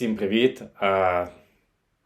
Всім привіт! Е,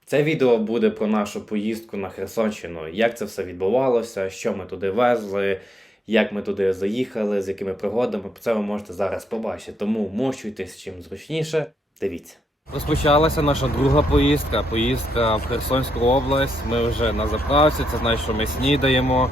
Це відео буде про нашу поїздку на Херсонщину. Як це все відбувалося, що ми туди везли, як ми туди заїхали, з якими пригодами. Це ви можете зараз побачити. Тому мощуйтесь чим зручніше. Дивіться. Розпочалася наша друга поїздка. Поїздка в Херсонську область. Ми вже на заправці, це значить, що ми снідаємо.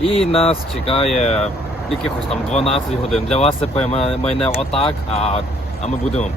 І нас чекає якихось там 12 годин. Для вас це майне отак, а, а ми будемо.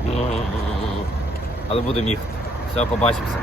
Але будемо їхати. Все, побачимося.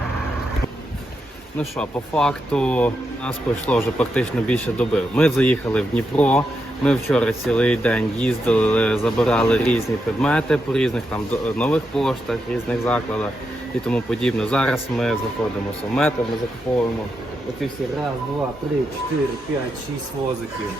Ну що, по факту нас пройшло вже практично більше доби. Ми заїхали в Дніпро. Ми вчора цілий день їздили, забирали різні предмети по різних там нових поштах, різних закладах і тому подібне. Зараз ми знаходимося в метро, ми закуповуємо оці всі раз, два, три, чотири, п'ять, шість возиків.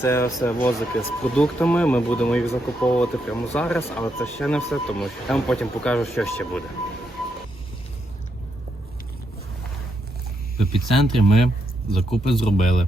Це все возики з продуктами. Ми будемо їх закуповувати прямо зараз, але це ще не все, тому що я вам потім покажу, що ще буде. В епіцентрі ми закупи зробили.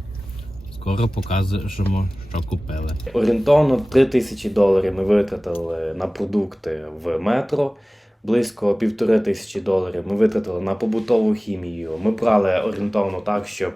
Скоро покажемо, що купили. Орієнтовно 3 тисячі доларів ми витратили на продукти в метро. Близько півтори тисячі доларів ми витратили на побутову хімію. Ми брали орієнтовно так, щоб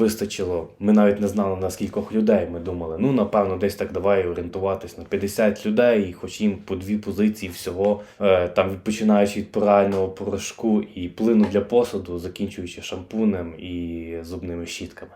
вистачило. Ми навіть не знали на скількох людей. Ми думали, ну напевно, десь так давай орієнтуватись на 50 людей, і хоч їм по дві позиції всього, е, там починаючи від прального порошку і плину для посуду, закінчуючи шампунем і зубними щітками.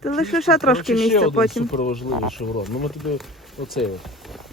Ти лише ще трошки ще місця один потім. супер важливий шеврон. Ну ми тобі оцей от.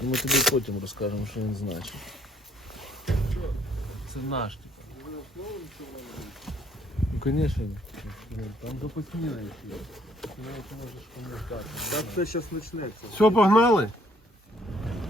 Ну, Ми тобі потім розкажемо, що він значить. Це наш, типа. Звісно. Там до посміна ще. Навіть. Так це зараз почнеться. Все, погнали?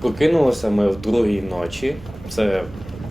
Прокинулися ми в другій ночі, це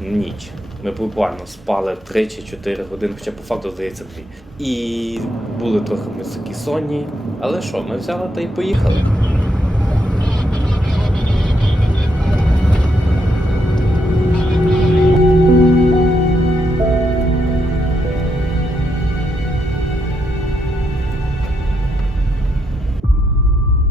ніч. Ми буквально спали 3 чи 4 години, хоча по факту здається 2. І були трохи ми такі сонні. Але що, ми взяли та й поїхали.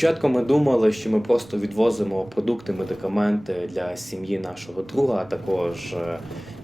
Спочатку ми думали, що ми просто відвозимо продукти, медикаменти для сім'ї нашого друга, а також е,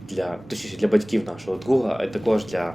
для точніше для батьків нашого друга, а також для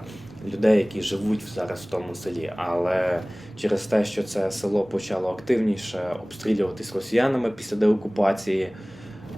людей, які живуть зараз в тому селі. Але через те, що це село почало активніше обстрілюватись росіянами після деокупації,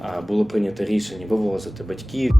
е, було прийнято рішення вивозити батьків.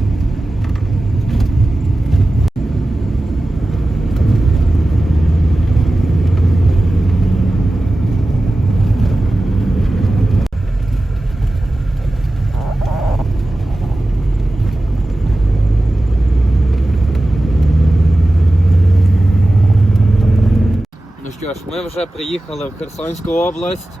Що ж, ми вже приїхали в Херсонську область.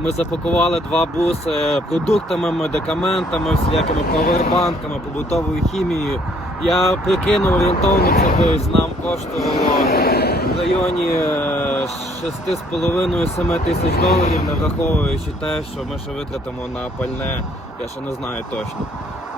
Ми запакували два буси продуктами, медикаментами, всілякими павербанками, побутовою хімією. Я прикинув орієнтовно, це нам коштувало в районі е, 6,5-7 тисяч доларів, не враховуючи те, що ми ще витратимо на пальне, я ще не знаю точно.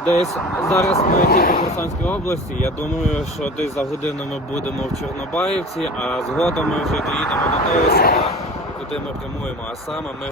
Десь зараз ми тільки в Херсонській області. Я думаю, що десь за годину ми будемо в Чорнобаївці, а згодом ми вже доїдемо до того села, куди ми прямуємо. А саме ми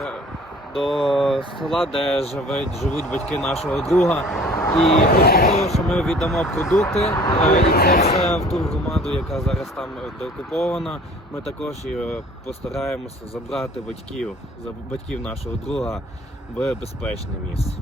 до села, де живуть, живуть батьки нашого друга. І того, що ми віддамо продукти, е, і це все в ту громаду, яка зараз там деокупована. Ми також і е, постараємося забрати батьків, батьків нашого друга в безпечне місце.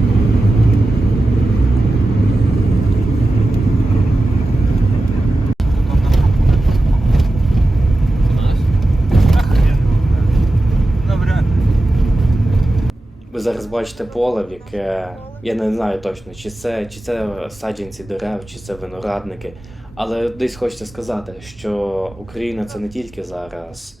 зараз бачите поле, в яке я не знаю точно, чи це, чи це саджанці дерев, чи це виноградники. Але десь хочеться сказати, що Україна це не тільки зараз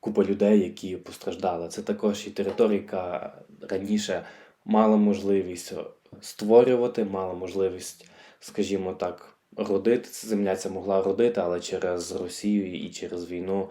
купа людей, які постраждали. Це також і територія, яка раніше мала можливість створювати, мала можливість, скажімо так, родити. Земля ця могла родити, але через Росію і через війну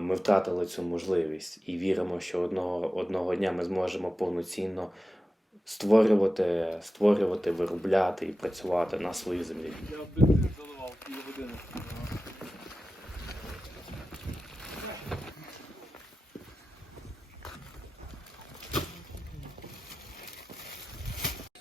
ми втратили цю можливість і віримо, що одного, одного дня ми зможемо повноцінно створювати, створювати, виробляти і працювати на своїй землі. Я бензин заливав години.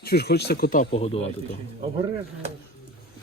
Чуєш, хочеться кота погодувати. Обережно.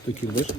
Такі, бачиш?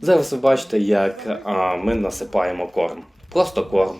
Зараз ви бачите, як а, ми насипаємо корм. Просто корм.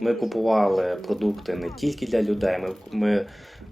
Ми купували продукти не тільки для людей, ми, ми,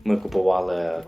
ми купували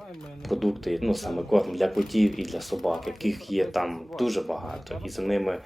продукти, ну саме корм для котів і для собак, яких є там дуже багато, і за ними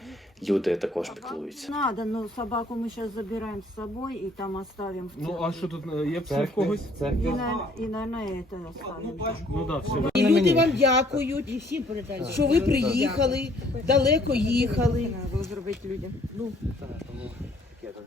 люди також піклуються. Надо, ну собаку ми зараз забираємо з собою і там оставимо. в Ну, а що тут е, є пси в когось? І, на, и, наверное, это оставимо. Ну так, все. І люди вам дякують, і всім що ви приїхали, далеко їхали. Треба було зробити людям. Ну,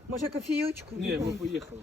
може кофійочку? Ні, ми поїхали.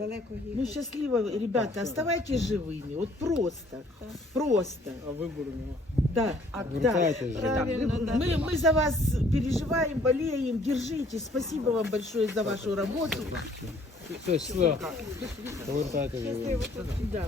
Далеко їхати. Ну щасливо, ребята, оставайтесь живими. От просто, просто. А вибору нема. Да, да. Правильно, да. Мы, мы за вас переживаем, болеем, держитесь. Спасибо вам большое за вашу работу. Все, все. Повертайте Да.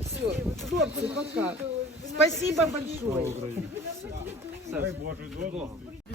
Все, хлопцы, пока. Спасибо большое.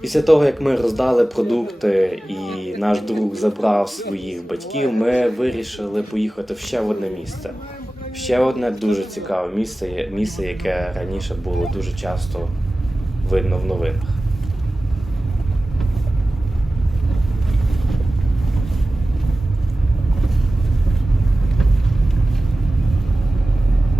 Після того, як ми роздали продукти і наш друг забрав своїх батьків, ми вирішили поїхати в ще одне місце. Ще одне дуже цікаве місце, місце, яке раніше було дуже часто видно в новинах.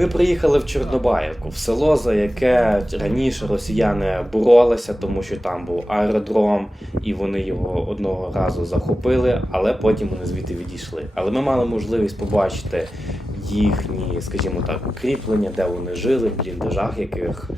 Ми приїхали в Чорнобаївку, в село, за яке раніше росіяни боролися, тому що там був аеродром, і вони його одного разу захопили, але потім вони звідти відійшли. Але ми мали можливість побачити їхні, скажімо так, укріплення, де вони жили, в бліндажах яких.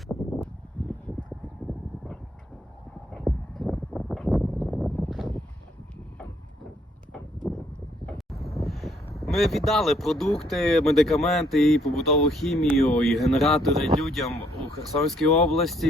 Ми віддали продукти, медикаменти і побутову хімію, і генератори людям у Херсонській області.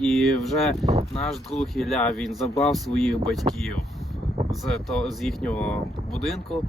І вже наш друг Ілля він забрав своїх батьків з, то, з їхнього будинку.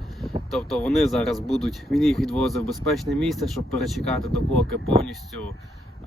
Тобто вони зараз будуть, він їх відвозив в безпечне місце, щоб перечекати, допоки повністю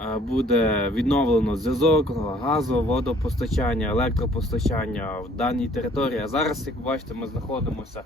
е, буде відновлено зв'язок, газу, водопостачання, електропостачання в даній території. А зараз, як ви бачите, ми знаходимося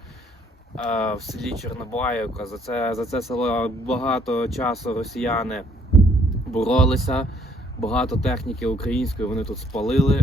в селі Чорнобаївка. За це, за це село багато часу росіяни боролися. Багато техніки української вони тут спалили.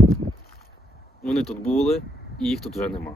Вони тут були, і їх тут вже нема.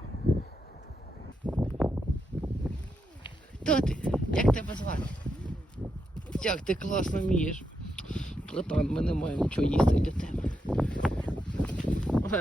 Хто ти? Як тебе звати? Як ти класно вмієш. Братан, ми не маємо нічого їсти для тебе.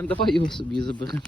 Давай його собі заберемо.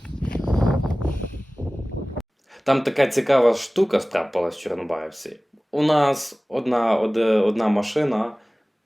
Там така цікава штука трапилась в Чорнобаївці. У нас одна, одна машина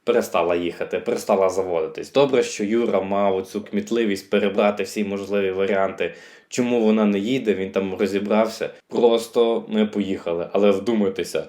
перестала їхати, перестала заводитись. Добре, що Юра мав цю кмітливість перебрати всі можливі варіанти, чому вона не їде, він там розібрався. Просто ми поїхали. Але вдумайтеся,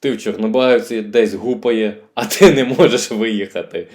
ти в Чорнобаївці десь гупає, а ти не можеш виїхати.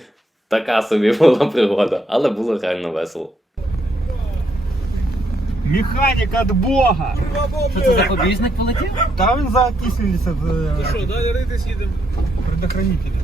Така собі була пригода, але було реально весело. Механік від Бога! Що це запобіжник полетів? Та він за 80 Ну що, далі ритись їдемо? предохранителів.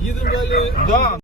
Їдемо далі. Да.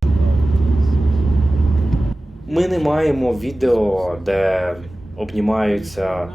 Ми не маємо відео, де обнімаються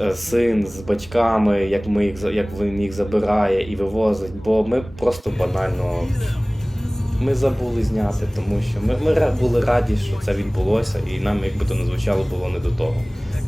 е, син з батьками, як ми їх як він їх забирає і вивозить, бо ми просто банально ми забули зняти, тому що ми, ми були раді, що це відбулося, і нам, якби то не звучало, було не до того.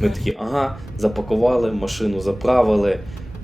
Ми такі, ага, запакували, машину заправили,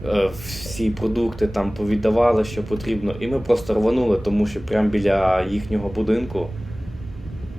е, всі продукти там повіддавали, що потрібно. І ми просто рванули, тому що прямо біля їхнього будинку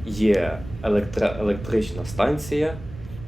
є електро- електрична станція,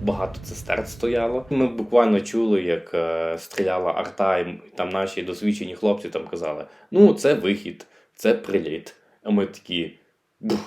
багато цистерн стояло. Ми буквально чули, як е, стріляла арта, і там наші досвідчені хлопці там казали: ну, це вихід, це приліт. А ми такі бух,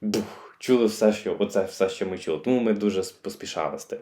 бух. Чули все, що оце все, що ми чули. Тому ми дуже поспішали з тим.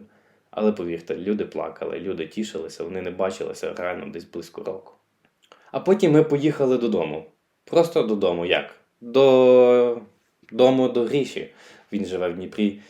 Але повірте, люди плакали, люди тішилися, вони не бачилися реально десь близько року. А потім ми поїхали додому. Просто додому. Як? До дому до Гріші. Він живе в Дніпрі.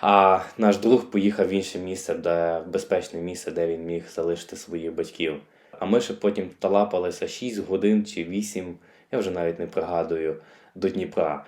А наш друг поїхав в інше місце, де безпечне місце, де він міг залишити своїх батьків. А ми ще потім талапалися 6 годин чи 8, я вже навіть не пригадую, до Дніпра.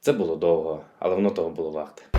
Це було довго, але воно того було варте.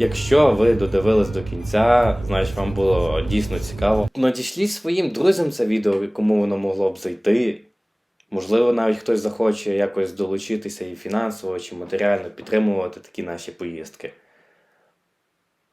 Якщо ви додивились до кінця, значить вам було дійсно цікаво. Надішліть своїм друзям це відео, кому воно могло б зайти. Можливо, навіть хтось захоче якось долучитися і фінансово чи матеріально підтримувати такі наші поїздки.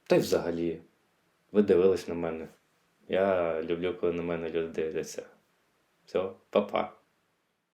Та й взагалі, ви дивились на мене. Я люблю, коли на мене люди дивляться. Все, па-па.